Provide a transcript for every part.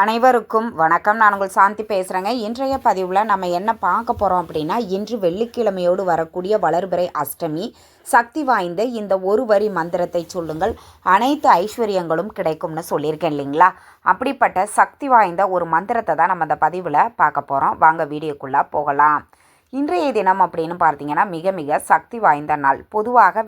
அனைவருக்கும் வணக்கம். நான் உங்கள் சாந்தி பேசுகிறேங்க இன்றைய பதிவில் நம்ம என்ன பார்க்க போகிறோம் அப்படின்னா இன்று வெள்ளிக்கிழமையோடு வரக்கூடிய வளர்பிறை அஷ்டமி. சக்தி வாய்ந்த இந்த ஒரு வரி மந்திரத்தை சொல்லுங்கள். அனைத்து ஐஸ்வர்யங்களும் கிடைக்கும்னு சொல்லியிருக்கேன் இல்லைங்களா? அப்படிப்பட்ட சக்தி வாய்ந்த ஒரு மந்திரத்தை தான் நம்ம இந்த பதிவில் பார்க்க போகிறோம் வாங்க வீடியோக்குள்ளே போகலாம். இன்றைய தினம் அப்படின்னு பார்த்தீங்கன்னா மிக மிக சக்தி வாய்ந்த நாள். பொதுவாக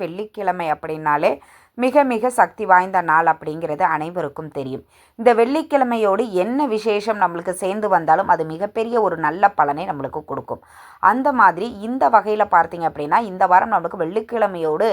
வெள்ளிக்கிழமை அப்படின்னாலே மிக மிக சக்தி வாய்ந்த நாள் அப்படிங்கிறது அனைவருக்கும் தெரியும். இந்த வெள்ளிக்கிழமையோடு என்ன விசேஷம் நம்மளுக்கு சேர்ந்து வந்தாலும் அது மிகப்பெரிய ஒரு நல்ல பலனை நம்மளுக்கு கொடுக்கும். அந்த மாதிரி இந்த வகையில் பார்த்தீங்க அப்படின்னா இந்த வாரம் நம்மளுக்கு வெள்ளிக்கிழமையோடு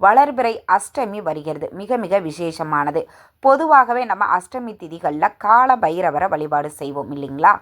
வளர்பிறை அஷ்டமி வருகிறது. மிக மிக விசேஷமானது. பொதுவாகவே நம்ம அஷ்டமி திதிகளில் கால பைரவரை வழிபாடு செய்வோம் இல்லைங்களா?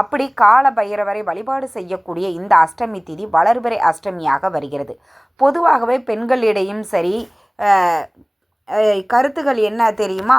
அப்படி கால பைரவரை வழிபாடு செய்யக்கூடிய இந்த அஷ்டமி திதி வளர்பிறை அஷ்டமியாக வருகிறது. பொதுவாகவே பெண்களிடையும் சரி கருத்துகள் என்ன தெரியுமா?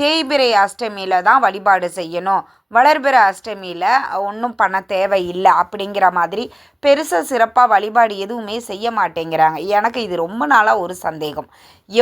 தேய்பிறை அஷ்டமியில் தான் வழிபாடு செய்யணும். வளர்பிற அஷ்டமியில் ஒன்றும் பண்ண தேவையில்லை அப்படிங்கிற மாதிரி பெருசாக சிறப்பாக வழிபாடு எதுவுமே செய்ய மாட்டேங்கிறாங்க. எனக்கு இது ரொம்ப நாளாக ஒரு சந்தேகம்.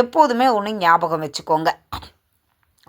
எப்போதுமே ஒன்று ஞாபகம் வச்சுக்கோங்க.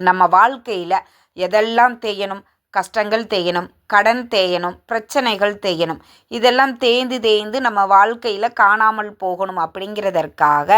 நம்ம வாழ்க்கையில் எதெல்லாம் தேயணும்? கஷ்டங்கள் தேயணும் கடன் தேயணும் பிரச்சனைகள் தேயணும். இதெல்லாம் தேய்ந்து தேய்ந்து நம்ம வாழ்க்கையில் காணாமல் போகணும் அப்படிங்கிறதற்காக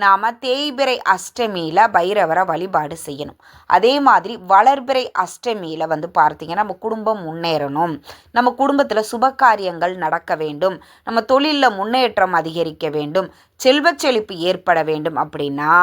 நாம் தேய்பிறை அஷ்டமியில் பைரவரை வழிபாடு செய்யணும். அதே மாதிரி வளர்பிறை அஷ்டமியில் வந்து பார்த்தீங்கன்னா நம்ம குடும்பம் முன்னேறணும். நம்ம குடும்பத்தில் சுப காரியங்கள் நடக்க வேண்டும். நம்ம தொழிலில் முன்னேற்றம் அதிகரிக்க வேண்டும். செல்வச்செழிப்பு ஏற்பட வேண்டும் அப்படின்னா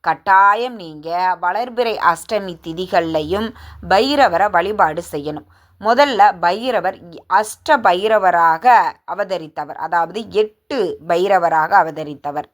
கட்டாயம் நீங்கள் வளர்பிறை அஷ்டமி திதிகள்லையும் பைரவரை வழிபாடு செய்யணும். முதல்ல பைரவர் அஷ்ட பைரவராக அவதரித்தவர். அதாவது எட்டு பைரவராக அவதரித்தவர்.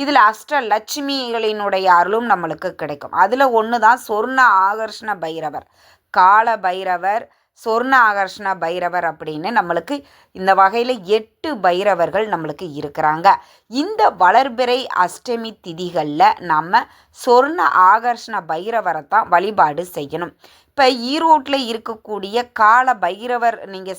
இதில் அஷ்டலட்சுமிகளினுடைய அருளும் நம்மளுக்கு கிடைக்கும். அதில் ஒன்று தான் சொர்ண ஆகர்ஷண பைரவர். கால பைரவர் சொர்ண ஆகர்ஷண பைரவர் அப்படின்னு நம்மளுக்கு இந்த வகையில் எட்டு பைரவர்கள் நம்மளுக்கு இருக்கிறாங்க. இந்த வளர்பிறை அஷ்டமி திதிகளில் நம்ம சொர்ண ஆகர்ஷண பைரவரை தான் வழிபாடு செய்யணும். இப்போ ஈரோட்டில் இருக்கக்கூடிய கால பைரவர் நீங்கள்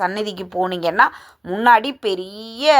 சன்னதிக்கு போனீங்கன்னா முன்னாடி பெரிய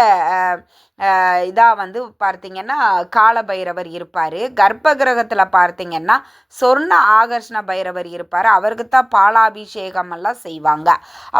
இதாக வந்து பார்த்தீங்கன்னா கால பைரவர் இருப்பார். கர்ப்ப கிரகத்தில் பார்த்தீங்கன்னா சொர்ண ஆகர்ஷண பைரவர் இருப்பார். அவருக்கு தான் பாலாபிஷேகம் எல்லாம் செய்வாங்க.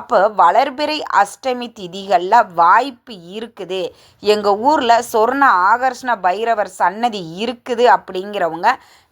அப்போ வளர்பிறை அஷ்டமி திதிகளில் வாய்ப்பு இருக்குது. எங்கள் ஊரில் சொர்ண ஆகர்ஷண பைரவர் சன்னதி இருக்குது அப்படிங்கிறவங்க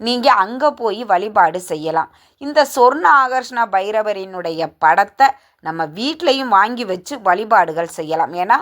நீங்கள் அங்கே போய் வழிபாடு செய்யலாம். இந்த சொர்ண ஆகர்ஷண பைரவரினுடைய படத்தை நம்ம வீட்லேயும் வாங்கி வச்சு வழிபாடுகள் செய்யலாம். ஏன்னா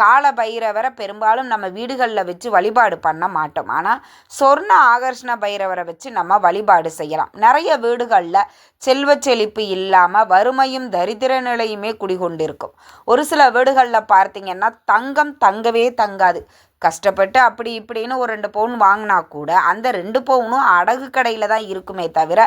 கால பைரவரை பெரும்பாலும் நம்ம வீடுகளில் வச்சு வழிபாடு பண்ண மாட்டோம். ஆனால் சொர்ண ஆகர்ஷண பைரவரை வச்சு நம்ம வழிபாடு செய்யலாம். நிறைய வீடுகளில் செல்வ செழிப்பு இல்லாமல் வறுமையும் தரித்திர நிலையுமே குடிகொண்டிருக்கும். ஒரு சில வீடுகளில் பார்த்தீங்கன்னா தங்கம் தங்கவே தங்காது. கஷ்டப்பட்டு அப்படி இப்படின்னு ஒரு ரெண்டு பவுன் வாங்கினா கூட அந்த ரெண்டு பவுனும் அடகு கடையில் தான் இருக்குமே தவிர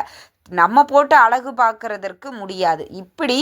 நம்ம போட்டு அழகு பார்க்கறதற்கு முடியாது. இப்படி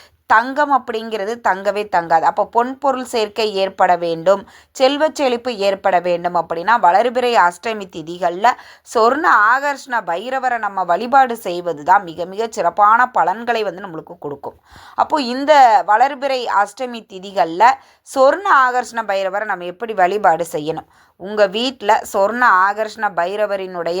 தங்கம் அப்படிங்கிறது தங்கவே தங்காது. அப்போ பொன் பொருள் சேர்க்கை ஏற்பட வேண்டும் செல்வ செழிப்பு ஏற்பட வேண்டும் அப்படின்னா வளர்பிறை அஷ்டமி திதிகளில் சொர்ண ஆகர்ஷண பைரவரை நம்ம வழிபாடு செய்வது தான் மிக மிக சிறப்பான பலன்களை வந்து நம்மளுக்கு கொடுக்கும். அப்போது இந்த வளர்பிறை அஷ்டமி திதிகளில் சொர்ண ஆகர்ஷண பைரவரை நம்ம எப்படி வழிபாடு செய்யணும்? உங்கள் வீட்டில் சொர்ண ஆகர்ஷண பைரவரினுடைய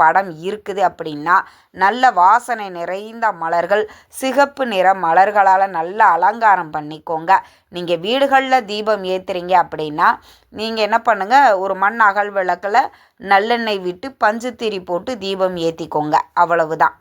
படம் இருக்குது அப்படின்னா நல்ல வாசனை நிறைந்த மலர்கள் சிகப்பு நிற மலர்களால் நல்ல அலங்காரம் பண்ணிக்கோங்க. நீங்கள் வீடுகளில் தீபம் ஏற்றுறீங்க அப்படின்னா நீங்கள் என்ன பண்ணுங்கள் ஒரு மண் அகல் விளக்கில் நல்லெண்ணெய் விட்டு பஞ்சுத்திரி போட்டு தீபம் ஏற்றிக்கோங்க அவ்வளவுதான்.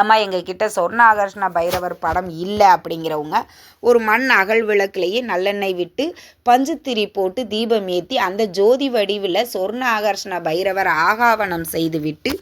ஆமாம் எங்ககிட்ட சொர்ண ஆகர்ஷண பைரவர் படம் இல்லை அப்படிங்கிறவங்க ஒரு மண் அகல் விளக்குலேயே நல்லெண்ணெய் விட்டு பஞ்சுத்திரி போட்டு தீபம் ஏற்றி அந்த ஜோதி வடிவில் சொர்ண ஆகர்ஷண பைரவர் ஆகாவனம் செய்து விட்டு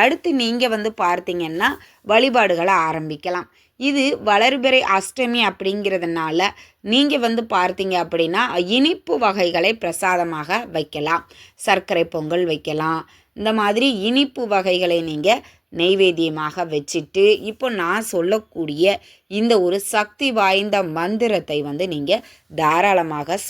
அடுத்து நீங்கள் வந்து பார்த்தீங்கன்னா வழிபாடுகளை ஆரம்பிக்கலாம். இது வளர்பிறை அஷ்டமி அப்படிங்கிறதுனால நீங்கள் வந்து பார்த்தீங்க அப்படின்னா இனிப்பு வகைகளை பிரசாதமாக வைக்கலாம். சர்க்கரை பொங்கல் வைக்கலாம். இந்த மாதிரி இனிப்பு வகைகளை நீங்கள் நெய்வேத்தியமாக வச்சுட்டு இப்போ நான் சொல்லக்கூடிய இந்த ஒரு சக்தி வாய்ந்த மந்திரத்தை வந்து நீங்கள் தாராளமாக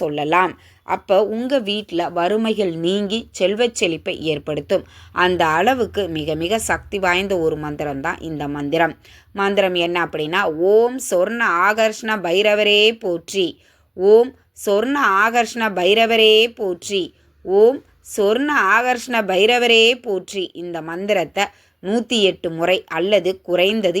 சொல்லலாம். அப்போ உங்கள் வீட்டில் வறுமைகள் நீங்கி செல்வச் செழிப்பை ஏற்படுத்தும். அந்த அளவுக்கு மிக மிக சக்தி வாய்ந்த ஒரு மந்திரம் தான் இந்த மந்திரம். மந்திரம் என்ன அப்படின்னா ஓம் சொர்ண ஆகர்ஷண பைரவரே போற்றி. ஓம் சொர்ண ஆகர்ஷண பைரவரே போற்றி. ஓம் சொர்ண ஆகர்ஷண பைரவரே போற்றி. இந்த மந்திரத்தை நூற்றி எட்டு முறை அல்லது குறைந்தது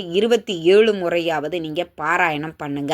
இருபத்தி ஏழு முறையாவது நீங்கள் பாராயணம் பண்ணுங்க.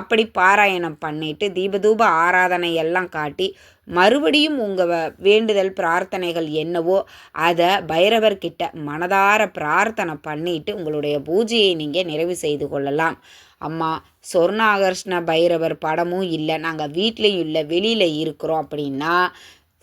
அப்படி பாராயணம் பண்ணிட்டு தீபதூப ஆராதனை எல்லாம் காட்டி மறுபடியும் உங்கள் வேண்டுதல் பிரார்த்தனைகள் என்னவோ அதை பைரவர்கிட்ட மனதார பிரார்த்தனை பண்ணிட்டு உங்களுடைய பூஜையை நீங்கள் நிறைவு செய்து கொள்ளலாம். அம்மா சொர்ணாகர்ஷ்ண பைரவர் படமும் இல்லை நாங்கள் வீட்லேயும் இல்லை வெளியில் இருக்கிறோம் அப்படின்னா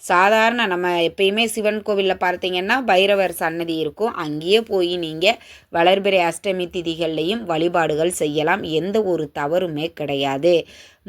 சாதாரண நம்ம எப்பயுமே சிவன் கோவிலில் பார்த்தீங்கன்னா பைரவர் சன்னதி இருக்கும். அங்கேயே போய் நீங்கள் வளர்பிறை அஷ்டமி திதிகள்லையும் வழிபாடுகள் செய்யலாம். எந்த ஒரு தவறுமே கிடையாது.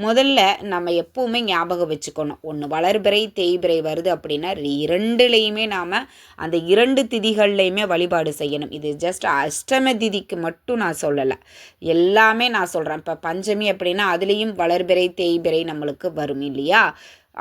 முதல்ல நம்ம எப்போவுமே ஞாபகம் வச்சுக்கணும். ஒன்று வளர்பிறை தேய்பிறை வருது அப்படின்னா இரண்டுலேயுமே நாம் அந்த இரண்டு திதிகள்லையுமே வழிபாடு செய்யணும். இது ஜஸ்ட் அஷ்டம திதிக்கு மட்டும் நான் சொல்லலை. எல்லாமே நான் சொல்கிறேன் இப்போ பஞ்சமி அப்படின்னா அதுலேயும் வளர்பிறை தேய்பிறை நம்மளுக்கு வரும் இல்லையா?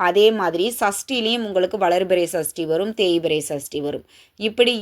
அதே மாதிரி சஷ்டிலையும் உங்களுக்கு வளர்பிறை சஷ்டி வரும் தேய்பிறை சஷ்டி வரும். இப்படி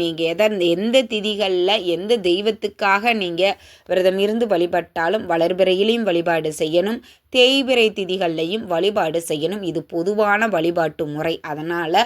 நீங்கள் எதை எந்த திதிகளில் எந்த தெய்வத்துக்காக நீங்கள் விரதம் இருந்து வழிபட்டாலும் வளர்பிறையிலையும் வழிபாடு செய்யணும். தேய்பிறை திதிகள்லையும் வழிபாடு செய்யணும். இது பொதுவான வழிபாட்டு முறை. அதனால்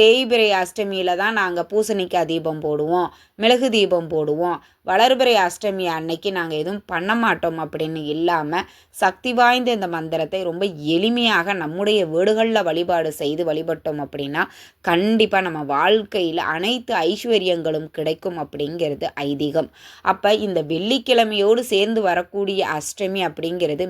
தேய்பிறை அஷ்டமியில் தான் நாங்கள் பூசணிக்காய் தீபம் போடுவோம். மிளகு தீபம் போடுவோம். வளர்பிறை அஷ்டமி அன்னைக்கு நாங்கள் எதுவும் பண்ண மாட்டோம் அப்படின்னு இல்லாமல் சக்தி வாய்ந்த இந்த மந்திரத்தை ரொம்ப எளிமையாக நம்முடைய வீடுகளில் வழிபாடு செய்து வழிபட்டோம் அப்படின்னா கண்டிப்பாக நம்ம வாழ்க்கையில் அனைத்து ஐஸ்வர்யங்களும் கிடைக்கும் அப்படிங்கிறது ஐதீகம். அப்போ இந்த வெள்ளிக்கிழமையோடு சேர்ந்து வரக்கூடிய அஷ்டமி அப்படிங்கிறது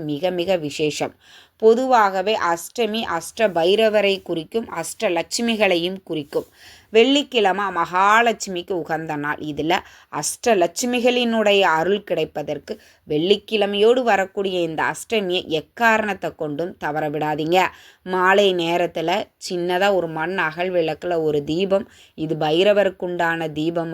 மிக மிக விசேஷம். பொதுவாகவே அஷ்டமி அஷ்ட பைரவரை குறிக்கும் அஷ்டலட்சுமிகளையும் குறிக்கும். வெள்ளிக்கிழமை மகாலட்சுமிக்கு உகந்த நாள். இதில் அஷ்டலட்சுமிகளினுடைய அருள் கிடைப்பதற்கு வெள்ளிக்கிழமையோடு வரக்கூடிய இந்த அஷ்டமியை எக்காரணத்தை கொண்டும் தவற விடாதீங்க மாலை நேரத்தில் சின்னதாக ஒரு மண் அகல் விளக்கில் ஒரு தீபம் இது பைரவருக்குண்டான தீபம்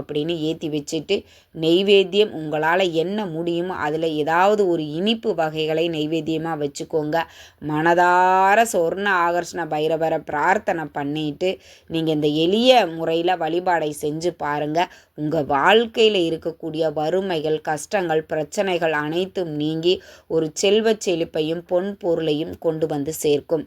அப்படின்னு ஏற்றி வச்சுட்டு நெய்வேத்தியம் உங்களால் என்ன முடியுமோ அதில் ஏதாவது ஒரு இனிப்பு வகைகளை நெய்வேத்தியமாக வச்சுக்கோங்க. மனதார சொர்ண ஆகர்ஷண பைரவரை பிரார்த்தனை பண்ணிட்டு நீங்கள் இந்த எளிய முறையில் வழிபாடை செஞ்சு பாருங்கள் உங்கள் வாழ்க்கையில் இருக்கக்கூடிய வறுமைகள் கஷ்டங்கள் பிரச்சனைகள் அனைத்தும் நீங்கி ஒரு செல்வ செழிப்பையும் பொன் பொருளையும் கொண்டு வந்து சேர்க்கும்.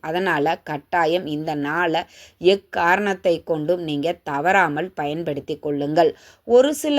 அதனால் கட்டாயம் இந்த நாளை எக்காரணத்தை கொண்டும் நீங்கள் தவறாமல் பயன்படுத்தி கொள்ளுங்கள். ஒரு சில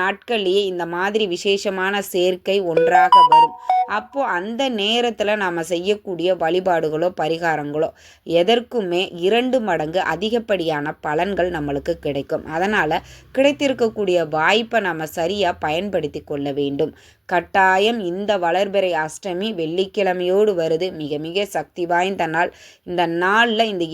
நாட்கள்லேயே இந்த மாதிரி விசேஷமான சேர்க்கை ஒன்றாக வரும். அப்போது அந்த நேரத்தில் நாம் செய்யக்கூடிய வழிபாடுகளோ பரிகாரங்களோ எதற்குமே இரண்டு மடங்கு அதிகப்படியான பலன்கள் நம்மளுக்கு கிடைக்கும். அதனால் கிடைத்திருக்கக்கூடிய வாய்ப்பை நம்ம சரியாக பயன்படுத்தி கொள்ள வேண்டும். கட்டாயம் இந்த வளர்பிறை அஷ்டமி வெள்ளிக்கிழமையோடு வருது. மிக மிக சக்தி வாய்ந்த நாள். இந்த நாளில் இந்த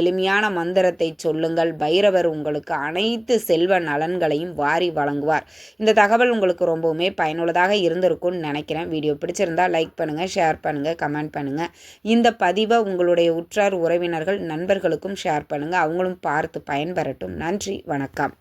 எளிமையான மந்திரத்தை சொல்லுங்கள். பைரவர் உங்களுக்கு அனைத்து செல்வ நலன்களையும் வாரி வழங்குவார். இந்த தகவல் உங்களுக்கு ரொம்பவுமே பயனுள்ளதாக இருந்திருக்கும்னு நினைக்கிறேன். வீடியோ பிடிச்சிருந்தா லைக் பண்ணுங்கள் ஷேர் பண்ணுங்கள் கமெண்ட் பண்ணுங்கள் இந்த பதிவை உங்களுடைய உற்றார் உறவினர்கள் நண்பர்களுக்கும் ஷேர் பண்ணுங்கள் அவங்களும் பார்த்து பயன்பெறட்டும். நன்றி வணக்கம்.